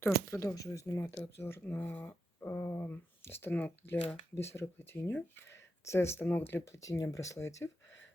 Тож, продовжую знімати обзор на е, станок для бісероплетіння. Це станок для плетіння браслетів.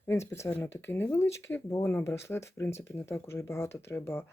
Він спеціально такий невеличкий, бо на браслет, в принципі, не так уже й багато треба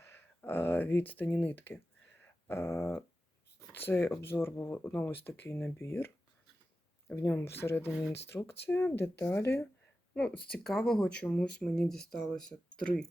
е, відстані нитки. Е, цей обзор був на ось такий набір. В ньому всередині інструкція, деталі. Ну, з цікавого чомусь мені дісталося три,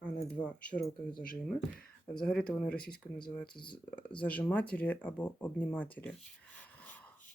а не два широких зажими. Взагалі-то вони російською називаються зажимателі або обнімателі.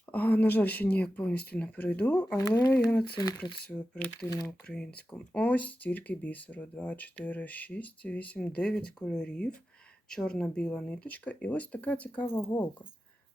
А, на жаль, ще ніяк повністю не перейду, але я над цим працюю перейти на українську. Ось стільки бісеру: 2, 4, 6, 8, 9 кольорів, чорна-біла ниточка і ось така цікава голка.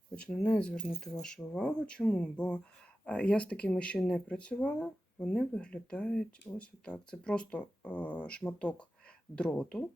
Хочу на неї звернути вашу увагу. Чому? Бо е, я з такими ще не працювала. Вони виглядають ось отак. Це просто е, шматок дроту,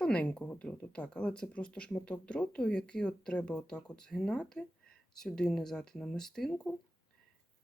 тоненького дроту, так, але це просто шматок дроту, який от треба отак от згинати, сюди низати на мистинку,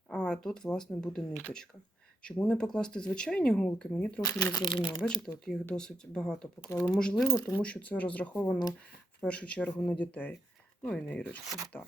а тут, власне, буде ниточка. Чому не покласти звичайні голки, мені трохи не зрозуміло. Бачите, от їх досить багато поклали. Можливо, тому що це розраховано в першу чергу на дітей. Ну і на Ірочку, так.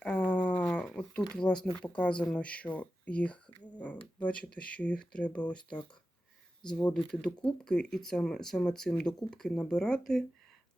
А, от тут, власне, показано, що їх, е, бачите, що їх треба ось так зводити до кубки, і саме, цим до кубки набирати,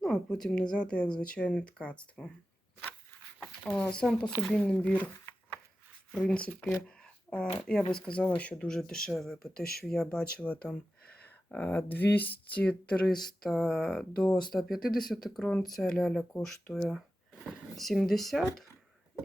ну а потім низати, як звичайне ткацтво. Сам по собі набір, в принципі, я би сказала, що дуже дешевий, бо те, що я бачила там 200-300 до 150 крон, ця ляля коштує 70.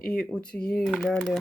І у цієї лялі,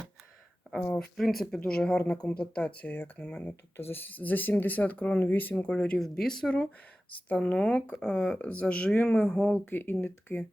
в принципі, дуже гарна комплектація, як на мене. Тобто за 70 крон 8 кольорів бісеру, станок, зажими, голки і нитки.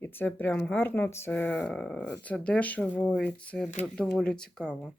І це прям гарно, це, це дешево і це доволі цікаво.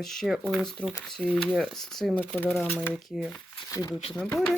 Ще у інструкції є з цими кольорами, які йдуть у наборі,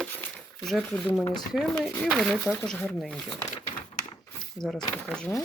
вже придумані схеми, і вони також гарненькі. Зараз покажу.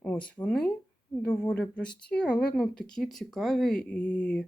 Ось вони доволі прості, але ну, такі цікаві і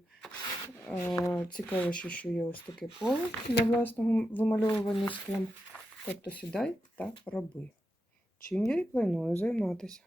е, цікаво, що є ось таке поле для власного вимальовування схем. Тобто сідай та роби. Чим я і планую займатися.